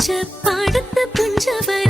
പുഞ്ച പാടത്ത് പുഞ്ചവര